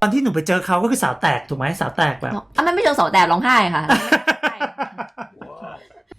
ตอนที่หนูไปเจอเขาก็คือสาวแตกถูกไหมสาวแตกแบบอะมันไม่เชิงเสาแต่ร้องไห้ค่ะ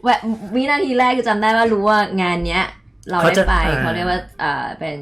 แวะวินาทีแรกคือจำได้ว่ารู้ว่างานเนี้ย เราเขาได้จะไปอ่าเขาเรียกว่าเอ่อเป็น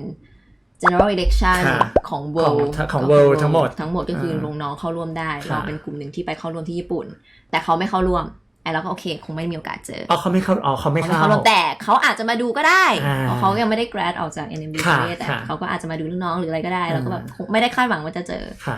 general election ค่ะของของ world ของก็คื world ทั้งหมดทั้งหมดก็คืออาลงน้องเข้าร่วมได้ค่ะเราเป็นกลุ่มหนึ่งที่ไปเข้าร่วมที่ญี่ปุ่น แต่เขาไม่เข้าร่วมไอ้ เราก็โอเค คงไม่มีโอกาสเจออ๋อเขาไม่เข้าอ๋อเขาไม่เขาไม่เข้าเข้าร่วมแต่เขาอาจจะมาดูก็ได้อ่าเพราะเขายังไม่ได้ grad ออกจาก NMB ค่ะแต่ค่ะเขาก็อาจจะมาดูน้องๆหรืออะไรก็ได้แล้วก็แบบอ่าคงไม่ได้คาดหวังว่าจะเจอค่ะ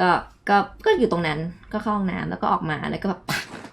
ก็ก็ก็อยู่ตรงนั้นก็เข้าห้องน้ำแล้วก็ออกมาแล้วก็แบบ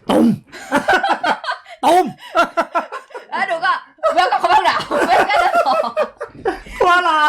ตุ้มตุ้มแล้วหนูก็เวลกับเขาบ้างหนาวเวลกันแล้วต่อกลัวเหรอ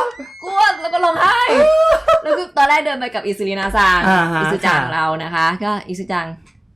กลัวแล้วก็ร้องไห้แล้วคือตอนแรกเดินไปกับอิสุรินาซังอ่าฮะอิสุจังค่ะเรานะคะ ก็อิสุจัง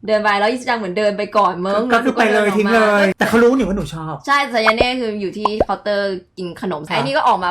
เดินไปแล้วอิสุจังเหมือนเดินไปก่อนเมิ้งก็คือไปเลยแวหนูทิ้งดินออกเลมายแต่เขารู้นี่ว่าหนูชอบ ใช่แต่ยันเน่คืออยู่ที่เคาน์เตอร์กินขนมค่ะไอ้นี่ก็ออกมา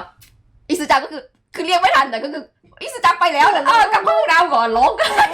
อิสุจังก็คือคือเรียกไม่ทันแต่ก็คืออิสุจังไปแล้วแต่อ้าวกลับห้องน้ำก่อนร้องไห้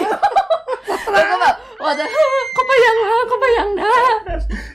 แล้วก็แบบว่าจะเขาไปยังนะเขาไปยังนะ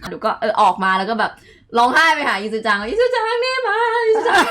หนูก็เออออกมาแล้วก็แบบร้องไห้ไปหาอิสุจังอิสุจังเนี่ยมาอิสุจัง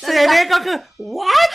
เสียนี่ก็คือ what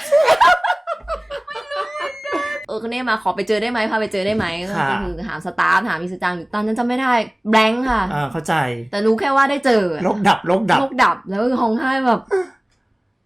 เออคนนี้มาขอไปเจอได้ไหมพาไปเจอได้ไหมก็ค่ะ คือถามสตาฟถามอิสุจังอยู่ตอนนั้นจำไม่ได้แบงค์ค่ะ อ่าเข้าใจแต่รู้แค่ว่าได้เจอลกดับลกดับ โลกดับแล้วก็ร้องไห้แบบ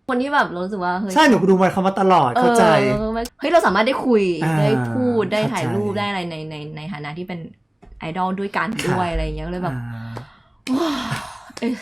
คนที่แบบรู้สึกว่าเฮ้ย ใช่หนูก็ดูมันเขามาตลอดเข้าใจออเฮ้ยเราสามารถได้คุยอ่าได้พูดได้เข้าใจถ่ายรูปได้อะไรในในในฐานะที่เป็นไอดอลด้วยกันด้วยอะไรอย่างเงี้ยเลยแบบอ่าเอ๊ะ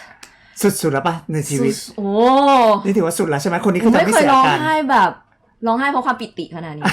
สุดๆแล้วปะในชีวิต โอ้นี่ถือว่าสุดแล้วใช่ไหมคนนี้ผคือมจะไม่ไม่เคยเสียร้องกันไห้แบบร้องไห้เพราะความปิติขนาดนี้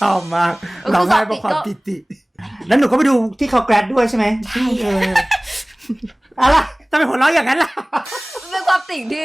ชอบมากเออร้องไห้คือเพราะความก็ปิติ แล้วหนูก็ไปดูที่เขาแกรดด้วยใช่ไหมใช่เอออะไรทำไมหัวเราะอย่างนั้นล่ะมันเป็นความติ่งที่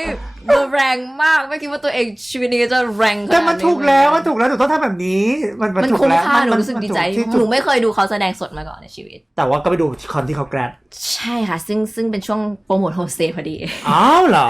รุนแรงมากไม่คิดว่าตัวเองชีวิตนี้จะแรงขนาดแต่นี้มันถูกแล้วมันถูกแล้วหนูต้องทำแบบนี้ มันมันถูกคุ้มแล้วค่าหนูมัรู้สึกดีใจมันถูหที่นูสุดไม่เคยดูเขาแสดงสดมาก่อนในชีวิต แต่ว่าก็ไปดูคอนที่เขาแกรดใช่ค่ะ ซึ่งซึ่งเป็นช่วงโปรโมทโฮมสเตย์พอดีอ้าวเหรอ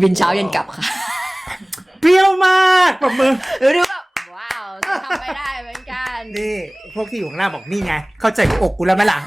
บินเช้าเย็นกลับค่ะเปรี้ยวมากปรบมือหนูดูแบบว้าวจะ ทำไม่ได้เหมือนกันนี่พวกที่อยู่ข้างหน้าบอกนี่ไง เข้าใจหัวอกกูแล้วไหมล่ะ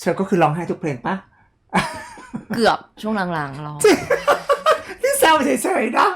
เธอก็คือร้องไห้ทุกเพลงปะเกือบช่วงหลังๆเราที่แซวเฉยๆนะ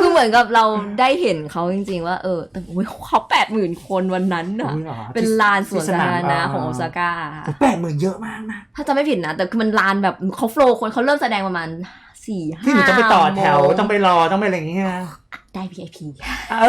คือเหมือนกับเราได้เห็นเขาจริง ๆ ว่า เออแต่โอ้ยเขาแปดหมื่นคนวันนั้นน่ะ อุ๊ยหรอเป็นลานสวนสาธารณะที่สนามของโอซาก้า แปดหมื่นเยอะมากนะ ถ้าจะไม่ผิดนะ แต่คือมันลานแบบเขาโฟล์คนเขาเริ่มแสดงประมาณ สี่ห้าที่หนูต้องไปต่อแถวโมต้องไปรอต้องไปอะไรอย่างเงี้ยได้ VIP เอ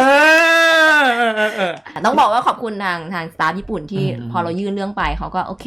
อเออเออเออ ต้องบอกว่าขอบคุณทางทางสตาฟญี่ปุ่นที่อืม พอเรายื่นเรื่องไปเขาก็โอเค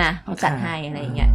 มาเขาจัดให้อะไรอย่างเงี้ย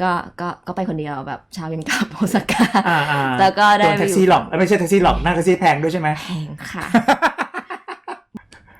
ก็ก็ก็ไปคนเดียวแบบเชาวเย็นกลับโอซาก้าอ่าอ่าแล้วก็ได้โดนแท็กซี่หลอกเอ้ยไม่ใช่แท็กซี่หลอกนั่งแท็กซี่แพงด้วยใช่ไหม แพงค่ะ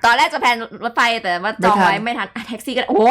ตอนแรกจะแพลนรถไฟแต่ว่าจองไม่ทัน ไว้ไม่ทันอะแท็กซี่ก็โอ้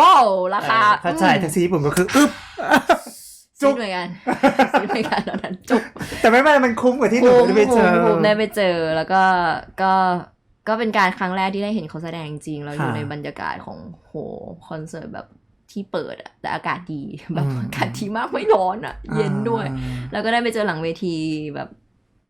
ราคาเออเข้าใจแท็กซี่ญี่ปุ่นก็คืออึ๊บ จุจุกกเหมือนกันซื้อเหมือนกันตอนนั้นจุก แต่ไม่เป็นไรมันคุ้มกว่าที่หนูคุ้มได้ไปเจอคุ้มได้ไปเจอแล้วก็ก็ก็เป็นการครั้งแรกที่ได้เห็นเขาแสดงจริงเราอยู่ค่ะในบรรยากาศของโหคอนเสิร์ตแบบที่เปิดอะแต่อากาศดีแบบอืมอากาศดีมากไม่ร้อนอะเย็นด้วย แล้วก็ได้ไปเจอหลังเวทีแบบ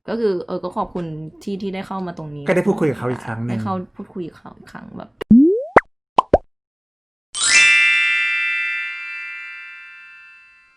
ก็คือเออก็ขอบคุณที่ที่ได้เข้ามาตรงนี้ ก็ได้พูดคุยกับเขาอีกครั้งหนึ่งได้เข้าพูดคุยกับเขาอีกครั้งแบบ